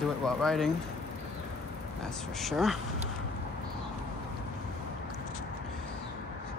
do it while riding. That's for sure.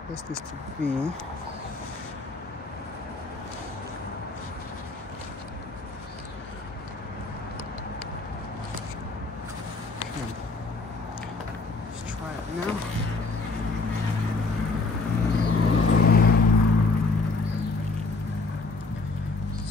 This needs to be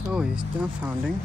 always dumbfounding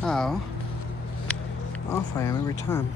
how off I am every time.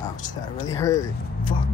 Ouch, that really hurt. Fuck.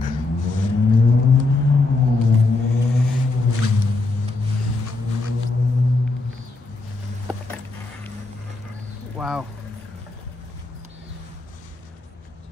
Wow.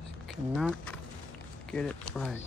Just cannot get it right.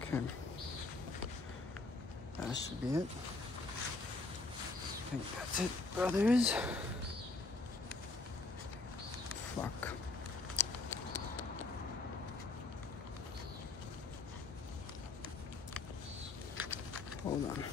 Okay. That should be it. I think that's it, brothers. Fuck. Hold on.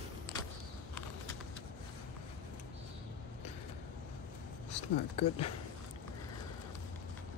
It's not good.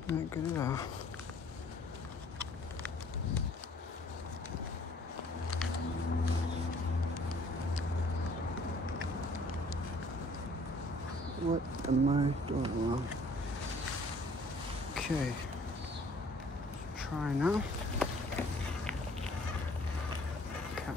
Not good at all. What am I doing wrong? Okay. Let's try now. Okay.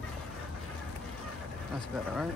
That's better, right?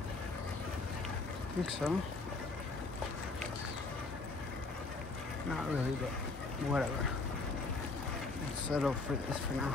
I think so. Not really, but whatever. Let's settle for this for now.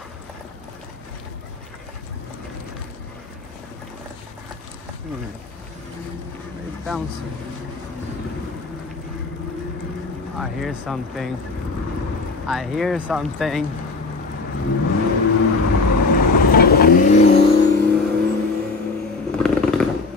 Hmm. Very bouncy. I hear something. I hear something.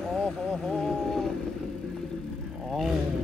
Oh, ho, ho. Oh,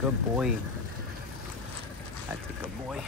Good boy. That's a good boy.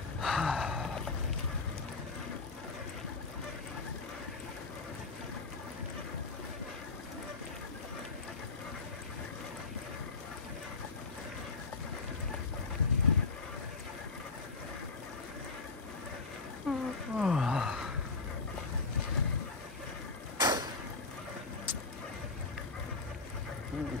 Good.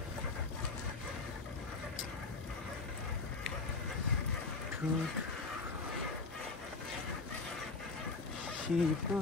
시버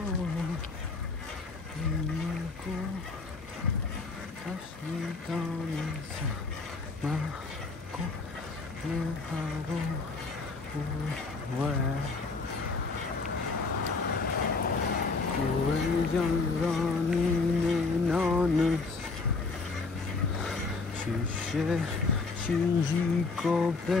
ही को पे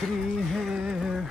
Three hair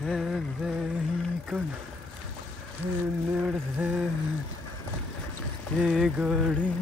and vehicle and there a gurdy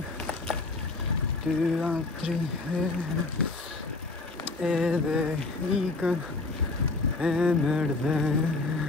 two and three hair a vehicle and there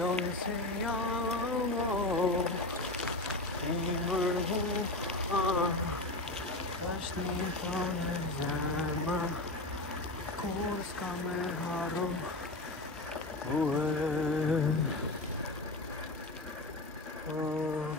Don't say amo 힘을 후아 다시 떠나자마 코르스카메 하루 후회 어...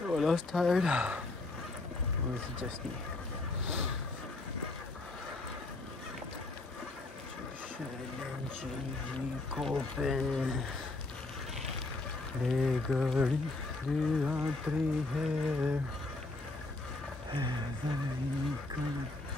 Oh, I was tired. Or is it just me? Entrée here. Heavenly Copen.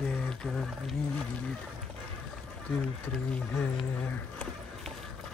Les gars two, three here.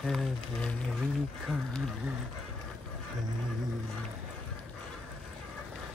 Heavenly Copen.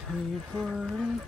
Hey, buddy.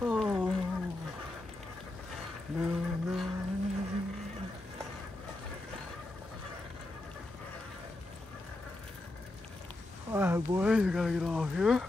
Oh. Alright, boys, I gotta get off here.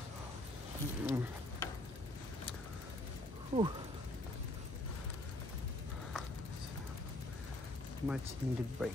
Much needed break.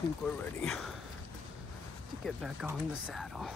Think we're ready to get back on the saddle.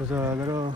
There's a little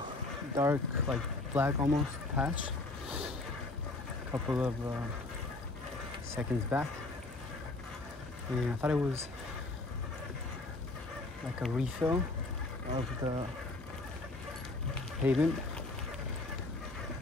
dark, like black almost patch. A couple of uh, seconds back. And I thought it was like a refill of the pavement.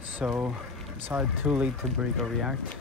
So it too late to brake or react.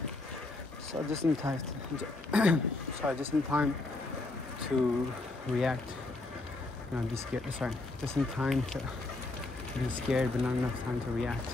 So just in time, sorry, just in time to react and be scared. Sorry, just in time to be scared, but not enough time to react.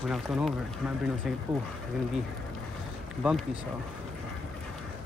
When I was going over, my brain was thinking, "Oh, it's gonna be bumpy," so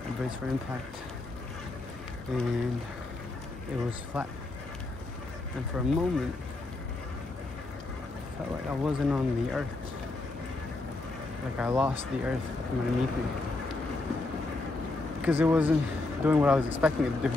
I braced for impact, and it was flat. And for a moment, I felt like I wasn't on the earth, like I lost the earth underneath me, because it wasn't doing what I was expecting it to do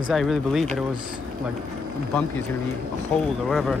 because I really believed that it was like bumpy is gonna be a hole or whatever,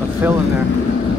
a fill in there.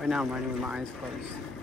Right now I'm writing with my eyes closed.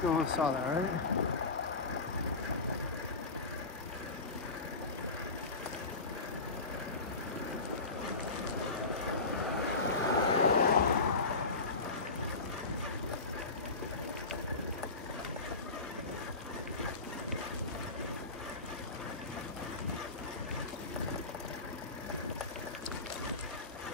No one saw that, right?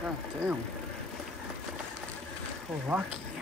God damn. So rocky.